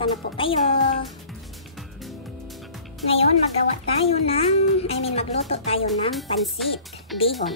Kamusta na po kayo? Ngayon, magawa tayo ng, I mean, magluto tayo ng pansit, bihon.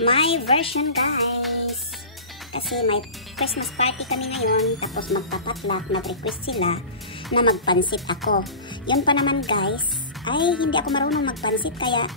My version, guys. Kasi may Christmas party kami ngayon, tapos magpapatlat, mag-request sila na magpansit ako. Yun pa naman, guys, ay hindi ako marunong magpansit, kaya,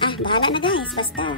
ah, bahala na guys, basta.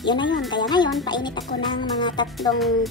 Yun na yun. Kaya ngayon, painit ako ng mga tatlong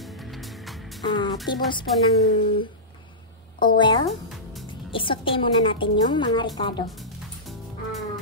uh, tablespoon ng oil. Isote muna natin yung mga ricado. Uh,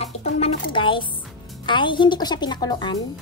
at itong manok ko guys, ay hindi ko siya pinakuluan.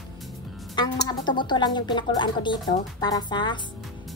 Ang mga buto-buto lang yung pinakuluan ko dito para sa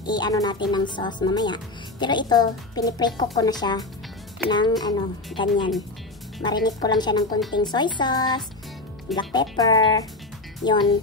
i-ano natin ng sauce mamaya. Pero ito, pinipre-cook ko na siya ng ano, ganyan. Marinate ko lang siya ng konting soy sauce, black pepper, yon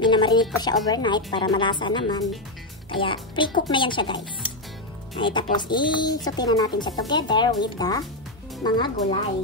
minamarinate ko siya overnight para malasa naman. Kaya, pre-cook na yan siya guys. Ay, tapos, i-sote na natin siya together with the mga gulay.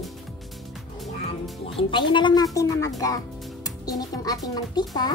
Ayan. Kaya, hintayin na lang natin na mag-init uh, yung ating mantika.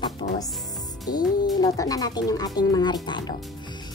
Tapos, iluto na natin yung ating mga ricado.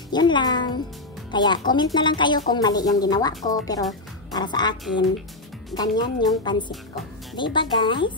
Yun lang. Kaya, comment na lang kayo kung mali yung ginawa ko. Pero, para sa akin, ganyan yung pansit ko. Diba guys?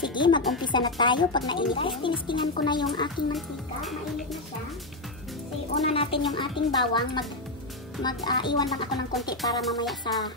Sige, mag-umpisa na tayo. Pag nainit, guys, tinistingan ko na yung aking mantika. Mainit na siya. So, una natin yung ating bawang. Mag, mag uh, lang ako ng konti para mamaya sa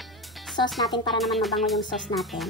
sauce natin para naman mabango yung sauce natin.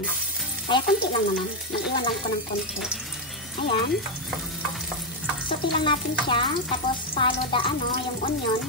Kaya konti lang naman. Mag-iwan lang ako ng konti. Ayan. Suti lang natin siya. Tapos follow the ano, yung onion.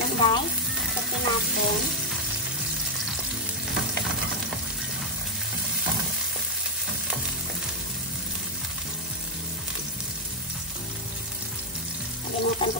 Then guys, suti natin.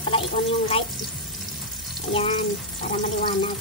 Pala i-on yung light. Ayan, para maliwanag.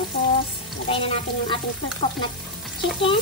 Tapos, lagay na natin yung ating pre-cook na chicken.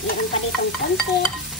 Meron pa ditong konti.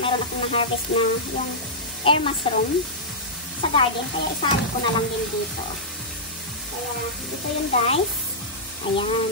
Mayroon akong na-harvest na yung air mushroom sa garden. Kaya isali ko na lang din dito. Kaya dito yun guys. Ayan.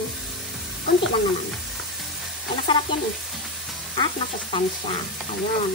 Kunti lang naman. Ay masarap yan eh. At masustansya. Ayan.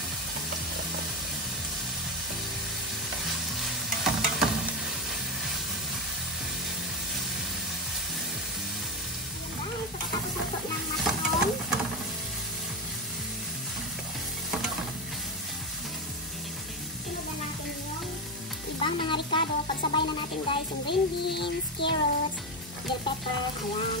Ibang mga ricado. Pagsabay na natin guys yung green beans, carrots, bell pepper, ayan.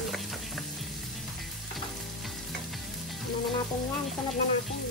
Ano na natin yan? Sunod na natin.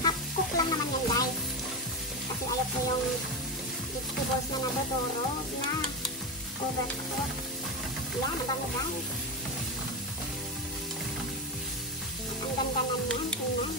Half cook lang naman yan guys. Kasi ayaw ko yung vegetables na nadodorog na overcook. Yan, ang bango guys. Ang ganda na niyan, tingnan.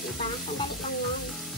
Diba? Sandali lang yan.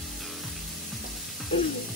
Thank you.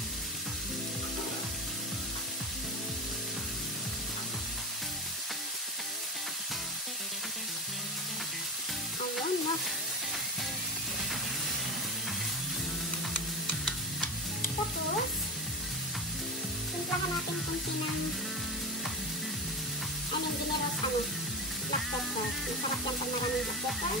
Pepper.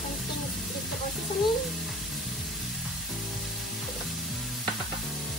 Kunting vegetable seasoning.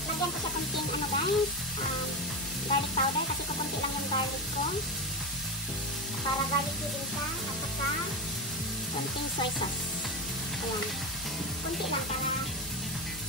Lagyan ko siya kunting ano guys, um, garlic powder kasi kukunti lang garlic ko. Para garlicky din siya at saka kunting soy sauce. Ayan. Kunti lang para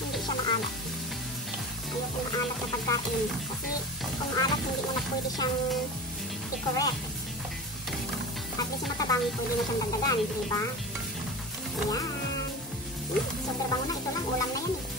hindi siya maalat. Ayoko maalat na pagkain. Kasi kung maalat, hindi mo na pwede siyang i-correct. At least yung matabang, pwede na siyang dagdagan, di ba? Ayan. Hmm, super bango na. Ito lang, ulam na yan eh.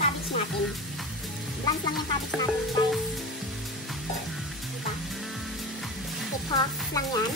Cabbage natin. Blanch lang yung cabbage natin guys. Diba? I-toss lang yan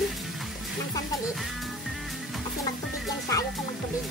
ng sandali. Kasi magtubig yan siya. Ayoko magtubig.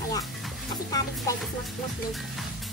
Kaya, kasi cabbage guys is mas mostly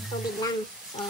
tubig lang. So,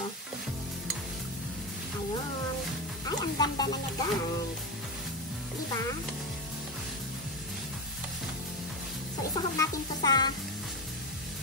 ayun. Ay, ang ganda na niya guys. Diba? So, isahog natin to sa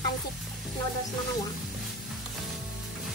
pancit noodles mamaya.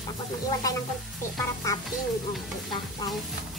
Tapos, mag-iwan tayo ng kunti para topping. Oh, diba guys?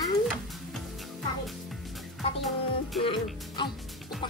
Ang cabbage. Pati yung mga ano. Ay, ika.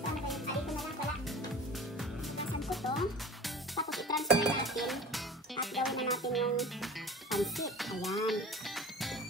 Saan ba yun? Ay, ito na lang pala. Nasaan ko to? Tapos i-transfer natin. At gawin na natin yung pansit. Ayan.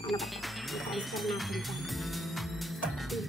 Ano ba ito? I-transfer natin dyan. Hmm.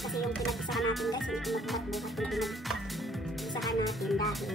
Kasi yung pinag-isahan natin guys. Yung pinag-isahan natin dahil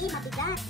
laki, mabigat.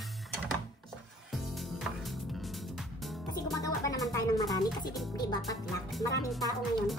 Kasi gumagawa ba naman tayo ng marami? Kasi di, di ba patlak? Maraming tao ngayon.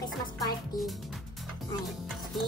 Christmas party. Ay, di.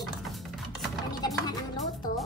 Dami-damihan ang loto.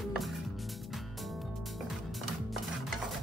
Hmm.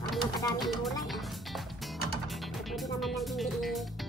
Ang gulay ah. Pwede naman yung hindi i-sahog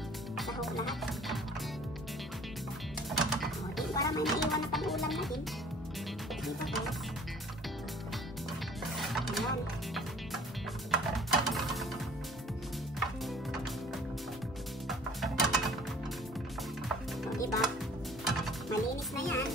Malinis na yan.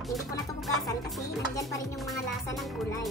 Hindi ko na ito bukasan kasi nandyan pa rin yung mga lasa ng gulay.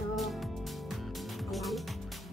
So, ayan.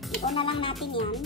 Ito na lang natin yan.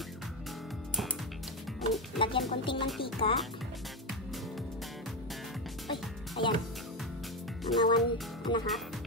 Lagyan konting mantika. Uy, ayan. Mga one and a half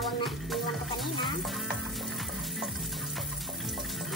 bawang. na iniwan ko kanina.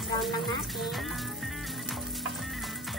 Brown lang natin.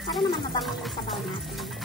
Para naman mabango yung sabaw natin.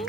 Ayan.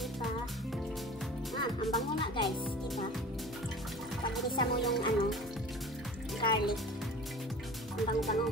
Diba? Ah, ang bango na guys. Diba? Pag-ilisa mo yung ano, garlic. Ang bango-bango.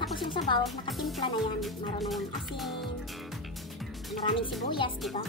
Tapos yung sabaw, nakatimpla na yan. Maroon na yung asin. Maraming sibuyas, di ba?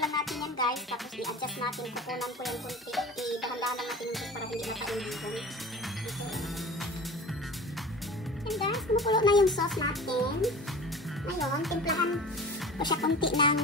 Lang natin yan guys, tapos i-adjust natin. Kukunan ko yung kunti. I-dahan-dahan lang natin yung para hindi makainigon. Ito. Yan guys, kumukulo na yung sauce natin. Ngayon, timplahan ko siya konti ng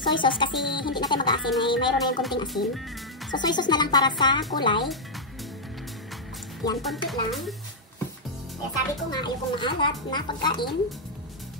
soy sauce kasi hindi natin mag-aasin. May mayroon na yung konting asin. So, soy sauce na lang para sa kulay. Yan, konti lang. Kaya sabi ko nga, ayokong maalat na pagkain.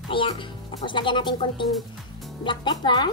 Kaya, tapos lagyan natin konting black pepper.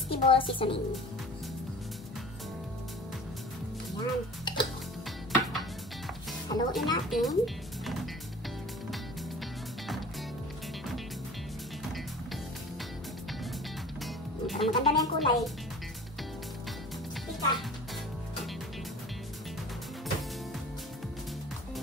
Vegetable seasoning. Ayan. Haluin natin. Para maganda na yung kulay. Tika.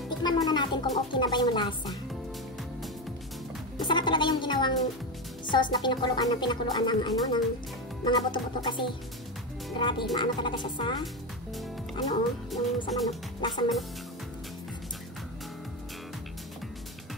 Tikman muna natin kung okay na ba yung lasa. Masarap talaga yung ginawang sauce na pinakuluan ng pinakuluan ng ano mga buto-buto kasi grabe, maano talaga siya sa ano oh, yung sa manok, lasa manok.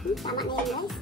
Hmm, tama na yun guys.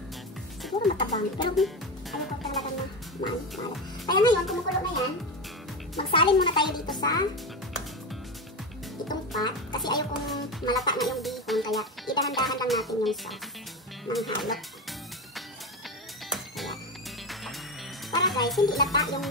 Siguro matabang. Pero hmm, ayaw ko talaga na maano. maano. Kaya ngayon, kumukulo na yan. Magsalin muna tayo dito sa itong pot. Kasi ayaw kong malata na yung bihon. Kaya idahan-dahan lang natin yung sauce ng halot. Kaya, para guys, hindi lata yung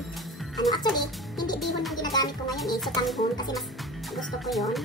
ano, actually, hindi bihon yung ginagamit ko ngayon eh. So, tanghon. Kasi mas gusto ko yun.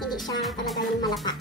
Hindi siya talaga yung malata.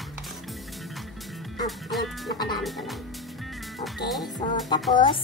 Oh, ayan, napadami ko lang. Okay, so tapos.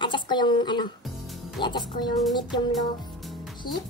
Adjust ko yung, ano, i-adjust ko yung medium low heat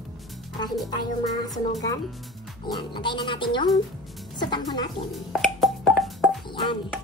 para hindi tayo masunugan. Ayan, lagay na natin yung sutamho natin. Ayan.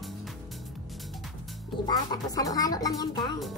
Diba? Tapos halo-halo lang yan, guys.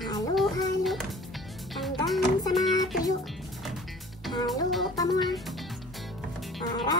Halo-halo hanggang sa matuyo. Halo pa mo para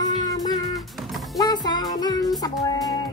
malasa ng sabor.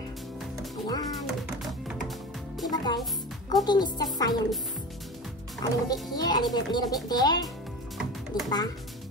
Ayan. Diba guys? Cooking is just science. A little bit here, a little, little bit there. Diba?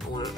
Ayan.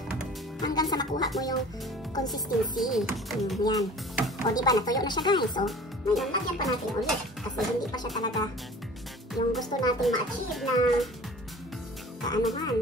Hanggang sa makuha mo yung consistency. Hmm, yan. O diba, natuyo na siya guys. So, ngayon, lagyan pa natin ulit. Kasi hindi pa siya talaga yung gusto natin ma-achieve na kaanuhan.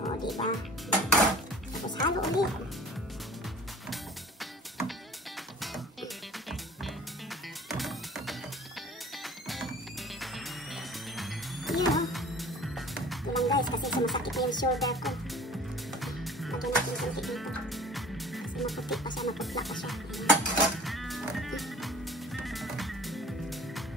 O, diba? Tapos halo ulit. Kasi sumasakit na yung shoulder ko. Lagyan natin yung dito. Kasi maputi pa siya, maputla pa siya.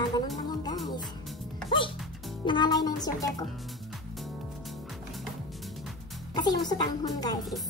Gaganon lang yan guys. Uy! Nangalay na yung shoulder ko. Kasi yung sutanghon guys is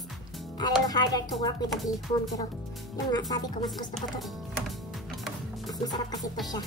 a little harder to work with the bihon. Pero yung nga, sabi ko mas gusto ko to eh. Mas masarap kasi ito siya.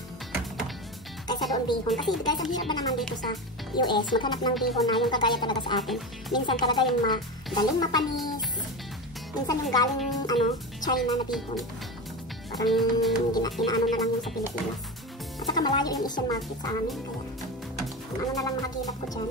Kaysa doon bihon. Kasi guys, ang hirap ba naman dito sa US, maghanap ng bihon na yung kagaya talaga sa atin. Minsan talaga yung magaling mapanis. Minsan yung galing, ano, China na bihon. Parang gina, inaano na lang yung sa Pilipinas. At saka malayo yung Asian market sa amin. Kaya ang ano na lang makakilap ko dyan.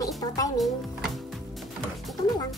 Na ito, timing. Ito na lang.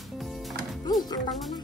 Ay, ang bango na.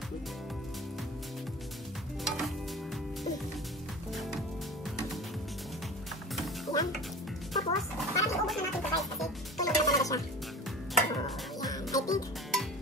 Tapos, parang iubos na natin ito guys kasi tulog na talaga siya. Oh, yan. I think,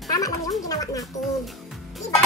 tama lang yung ginawa natin. Diba?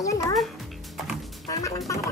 Ayun o. Oh. Tama lang talaga.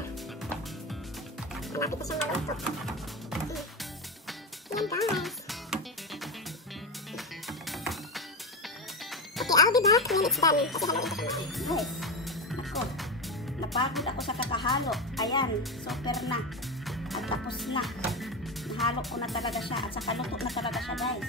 Ko na talaga siya. At saka luto na talaga siya, guys.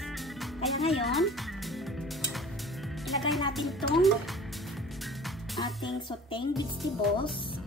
Kaya ngayon, ilagay natin tong ating soteng vegetables.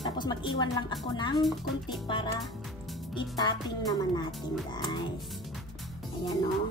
Tapos mag-iwan lang ako ng kunti para itapping naman natin, guys. Ayan, o. Oh.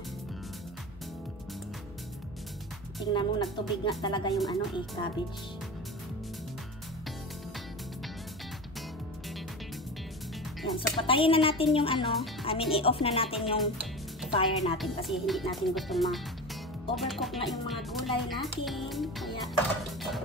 Tingnan mo, nagtubig nga talaga yung ano eh, cabbage. Yan, so patayin na natin yung ano, I mean, i-off na natin yung fire natin kasi hindi natin gusto ma-overcook na yung mga gulay natin. Kaya,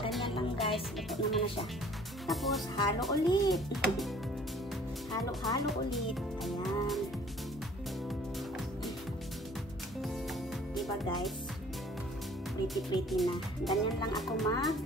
ganyan lang guys, ito naman na siya. Tapos, halo ulit. Halo-halo ulit. Ayan. Diba guys? pretty-pretty na. Ganyan lang ako mag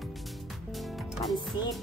pansit.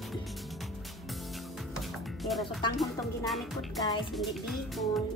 Pero so tanghon tong ginamit ko guys, hindi bihon.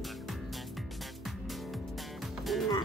Yun na.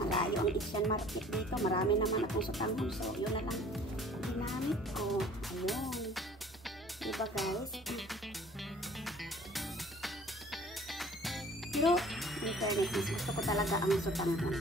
Malayo ang Asian market dito. Marami naman akong sa tanghon. So, yun na lang ginamit ko. Ayun. Diba guys? Look. In fairness, gusto ko talaga ang sutanghon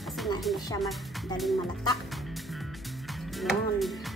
kasi nga hindi siya madaling malata. Yun.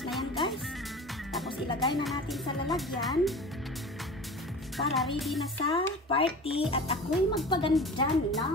Tapos na yan guys. Tapos ilagay na natin sa lalagyan para ready na sa party at ako'y magpaganda na.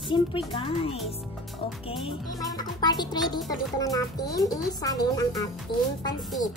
Siyempre guys. Okay? Okay, mayroon akong party tray dito. Dito na natin isalin ang ating pansit.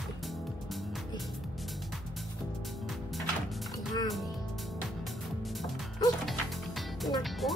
Naku.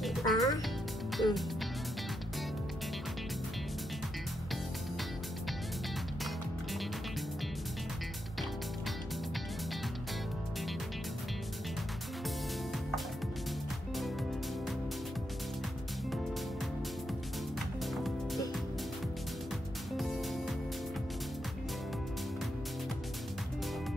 Diba? Hmm.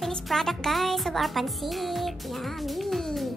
Finished product, guys, of our pancit. Yummy!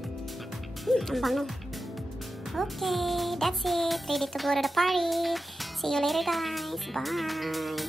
Hmm, ang bango. Okay, that's it. Ready to go to the party. See you later, guys. Bye!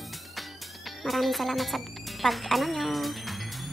Maraming salamat sa pag, ano nyo.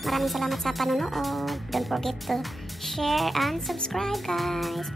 Maraming salamat sa panonood. Don't forget to share and subscribe, guys.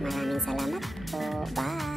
Maraming salamat po. Bye!